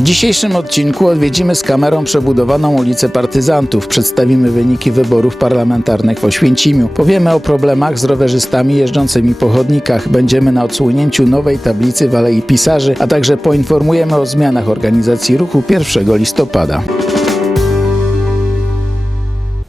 W dzisiejszym odcinku odwiedzimy z kamerą przebudowaną ulicę Partyzantów. Przedstawimy wyniki wyborów parlamentarnych w Oświęcimiu. Powiemy o problemach z rowerzystami jeżdżącymi po chodnikach. Będziemy na odsłonięciu nowej tablicy w Alei Pisarzy, a także poinformujemy o zmianach organizacji ruchu 1 listopada.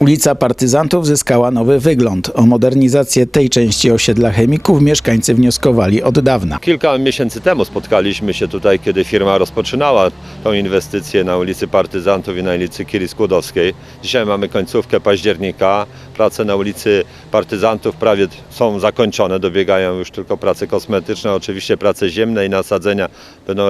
Ulica Partyzantów zyskała nowy wygląd. O modernizację tej części osiedla chemików mieszkańcy wnioskowali od dawna. Kilka miesięcy temu spotkaliśmy się tutaj, kiedy firma rozpoczynała tą inwestycję na ulicy Partyzantów i na ulicy Kiri Skłodowskiej. Dzisiaj mamy końcówkę października. Prace na ulicy Partyzantów prawie są zakończone, dobiegają już tylko prace kosmetyczne. Oczywiście prace ziemne i nasadzenia będą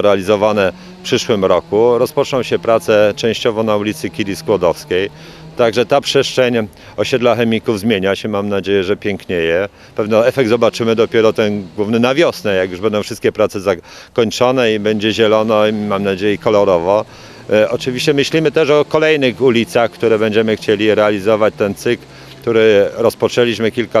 realizowane w przyszłym roku. Rozpoczną się prace częściowo na ulicy Kiri Skłodowskiej. Także ta przestrzeń osiedla chemików zmienia się, mam nadzieję, że pięknieje. Pewno efekt zobaczymy dopiero ten główny na wiosnę, jak już będą wszystkie prace zakończone i będzie zielono i mam nadzieję kolorowo. E, Oczywiście myślimy też o kolejnych ulicach, które będziemy chcieli realizować ten cykl, który rozpoczęliśmy kilka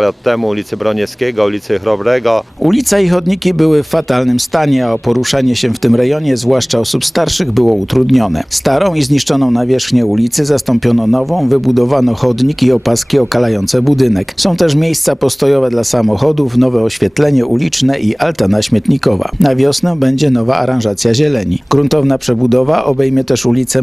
lat temu, ulicy Broniewskiego, ulicy Chrobrego, Ulica i chodniki były w fatalnym stanie, a poruszanie się w tym rejonie, zwłaszcza osób starszych, było utrudnione. Starą i zniszczoną nawierzchnię ulicy zastąpiono nową, wybudowano chodnik i opaski okalające budynek. Są też miejsca postojowe dla samochodów, nowe oświetlenie uliczne i altana śmietnikowa. Na wiosnę będzie nowa aranżacja zieleni. Gruntowna przebudowa obejmie też ulicę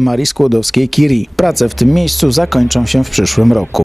Marii Skłodowskiej-Curie. Prace w tym miejscu zakończą się w przyszłym roku.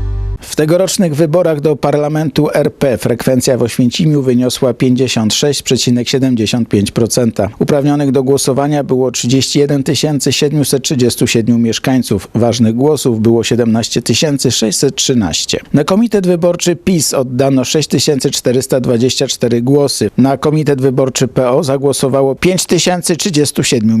W tegorocznych wyborach do Parlamentu RP frekwencja w Oświęcimiu wyniosła 56,75%. Uprawnionych do głosowania było 31 737 mieszkańców. Ważnych głosów było 17 613. Na komitet wyborczy PiS oddano 6424 głosy. Na komitet wyborczy PO zagłosowało 5037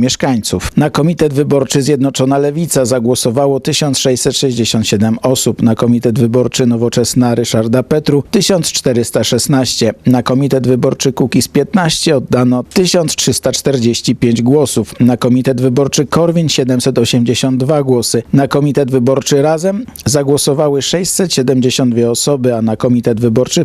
mieszkańców. Na komitet wyborczy Zjednoczona Lewica zagłosowało 1667 osób. Na komitet wyborczy Nowoczesna Ryszarda Petru 1416. Na komitet wyborczy Kukiz 15 oddano 1345 głosów. Na komitet wyborczy Korwin 782 głosy. Na komitet wyborczy Razem zagłosowały 672 osoby, a na komitet wyborczy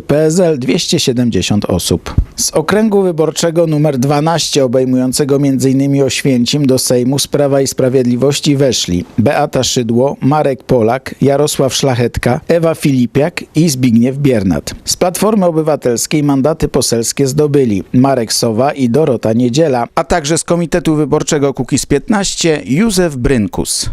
PSL 270 osób. Z okręgu wyborczego numer 12 obejmującego m.in. Oświęcim do Sejmu z Prawa i Sprawiedliwości weszli Beata Szydło, Marek Polak, Jarosław Szlachetka, Ewa Filipiak i Zbigniew Biernat. Z Platformy Obywatelskiej mandaty poselskie zdobyli Marek Sowa i Dorota Niedziela, a także z Komitetu Wyborczego Kukiz 15 Józef Brynkus.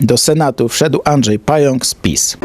Do Senatu wszedł Andrzej Pająk z PiS.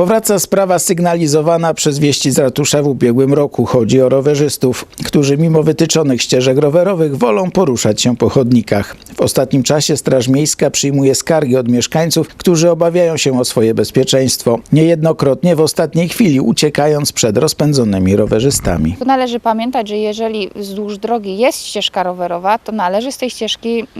Powraca sprawa sygnalizowana przez wieści z ratusza w ubiegłym roku. Chodzi o rowerzystów, którzy mimo wytyczonych ścieżek rowerowych wolą poruszać się po chodnikach. W ostatnim czasie Straż Miejska przyjmuje skargi od mieszkańców, którzy obawiają się o swoje bezpieczeństwo. Niejednokrotnie w ostatniej chwili uciekając przed rozpędzonymi rowerzystami. Tu należy pamiętać, że jeżeli wzdłuż drogi jest ścieżka rowerowa, to należy z tej ścieżki y,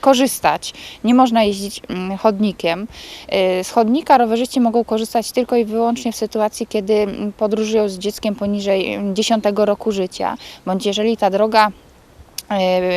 korzystać. Nie można jeździć mm, chodnikiem. Y, Z chodnika rowerzyści mogą korzystać tylko i wyłącznie w sytuacji, kiedy mm, podróżują z dzieckiem poniżej mm, 10 roku życia, bądź jeżeli ta droga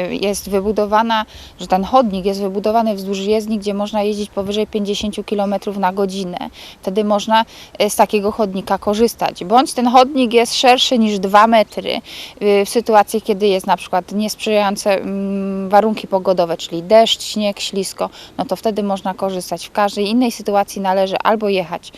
jest wybudowana, że ten chodnik jest wybudowany wzdłuż jezdni, gdzie można jeździć powyżej 50 km na godzinę. Wtedy można y, z takiego chodnika korzystać. Bądź ten chodnik jest szerszy niż 2 metry y, w sytuacji, kiedy jest na przykład niesprzyjające mm, warunki pogodowe, czyli deszcz, śnieg, ślisko, no to wtedy można korzystać. W każdej innej sytuacji należy albo jechać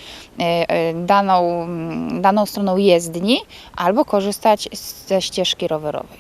daną, mm, daną stroną jezdni, albo korzystać ze ścieżki rowerowej.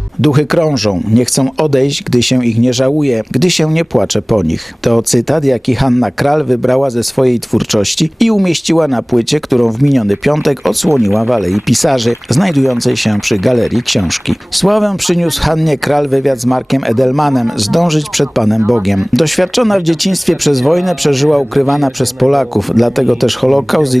Duchy krążą, nie chcą odejść, gdy się ich nie żałuje, gdy się nie płacze po nich. To cytat, jaki Hanna Kral wybrała ze swojej twórczości i umieściła na płycie, którą w miniony piątek odsłoniła w Alei Pisarzy, znajdującej się przy Galerii Książki. Sławę przyniósł Hannie Kral wywiad z Markiem Edelmanem, zdążyć przed Panem Bogiem. Doświadczona w dzieciństwie przez wojnę przeżyła ukrywana przez Polaków, dlatego też Holokaust i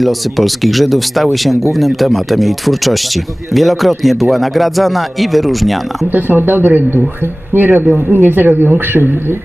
losy polskich Żydów stały się głównym tematem jej twórczości. Wielokrotnie była nagradzana i wyróżniana. To są dobre duchy, nie robią i nie zrobią krzywdy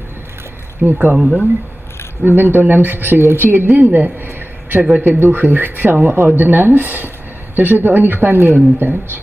nikomu i będą nam sprzyjać. Jedyne, czego te duchy chcą od nas, to żeby o nich pamiętać.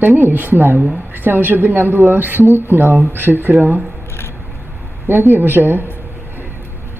To nie jest mało. Chcą, żeby nam było smutno, przykro. Ja wiem, że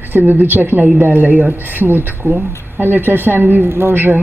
Chcemy być jak najdalej od smutku, ale czasami może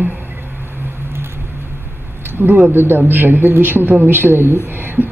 byłoby dobrze, gdybyśmy pomyśleli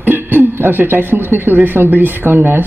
o rzeczach smutnych, które są blisko nas.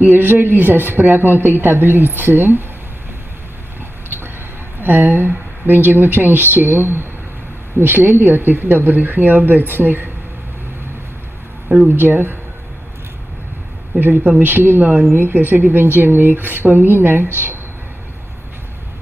Jeżeli za sprawą tej tablicy e, będziemy częściej myśleli o tych dobrych, nieobecnych ludziach, jeżeli pomyślimy o nich, jeżeli będziemy ich wspominać,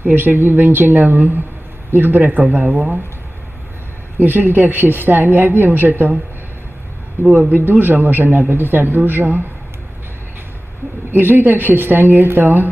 jeżeli będzie nam ich brakowało, jeżeli tak się stanie, ja wiem, że to byłoby dużo, może nawet za dużo. Jeżeli tak się stanie, to,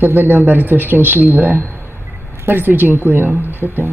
to będą bardzo szczęśliwe. Bardzo dziękuję za tę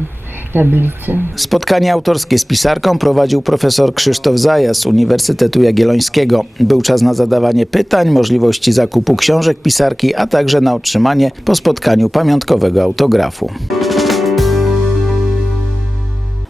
tablicę. Spotkanie autorskie z pisarką prowadził profesor Krzysztof Zajas z Uniwersytetu Jagiellońskiego. Był czas na zadawanie pytań, możliwości zakupu książek pisarki, a także na otrzymanie po spotkaniu pamiątkowego autografu.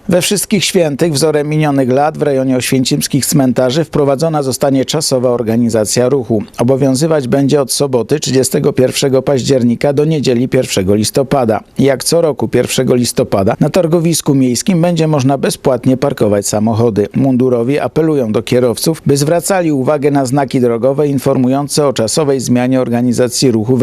We wszystkich świętych, wzorem minionych lat, w rejonie oświęcimskich cmentarzy wprowadzona zostanie czasowa organizacja ruchu. Obowiązywać będzie od soboty 31 października do niedzieli 1 listopada. Jak co roku 1 listopada na targowisku miejskim będzie można bezpłatnie parkować samochody. Mundurowi apelują do kierowców, by zwracali uwagę na znaki drogowe informujące o czasowej zmianie organizacji ruchu w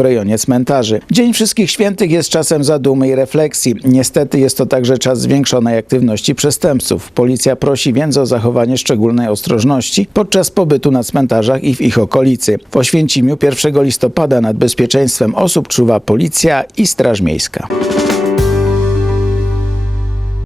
rejonie cmentarzy. Dzień Wszystkich Świętych jest czasem zadumy i refleksji. Niestety jest to także czas zwiększonej aktywności przestępców. Policja prosi więc o zachowanie szczególnej ostrożności podczas pobytu na cmentarzach i w ich okolicy. W Oświęcimiu 1 listopada nad bezpieczeństwem osób czuwa policja i Straż Miejska.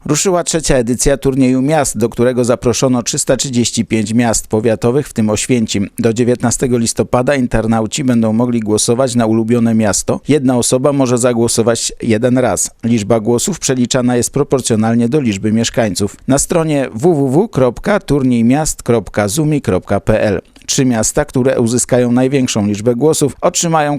Ruszyła trzecia edycja turnieju miast, do którego zaproszono 335 miast powiatowych, w tym Oświęcim. Do 19 listopada internauci będą mogli głosować na ulubione miasto. Jedna osoba może zagłosować jeden raz. Liczba głosów przeliczana jest proporcjonalnie do liczby mieszkańców. Na stronie www.turniejmiast.zumi.pl Trzy miasta, które uzyskają największą liczbę głosów, otrzymają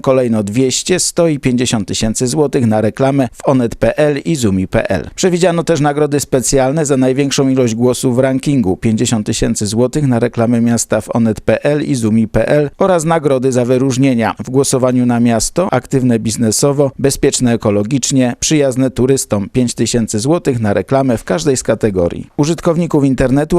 kolejno 200, 100 i 50 tysięcy złotych na reklamę w onet.pl i zumi.pl. Przewidziano też nagrody specjalne za największą ilość głosów w rankingu 50 tysięcy złotych na reklamę miasta w onet.pl i zumi.pl oraz nagrody za wyróżnienia w głosowaniu na miasto, aktywne biznesowo, bezpieczne ekologicznie, przyjazne turystom 5 tysięcy złotych na reklamę w każdej z kategorii. Użytkowników internetu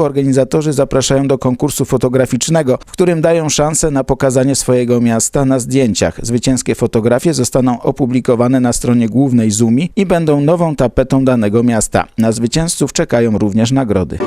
organizatorzy zapraszają do konkursu fotograficznego, w którym dają szansę na pokazanie swojego miasta na zdjęciach. Zwycięskie fotografie zostaną opublikowane na stronie głównej Zumi i będą nową tapetą danego miasta. Na zwycięzców czekają również nagrody.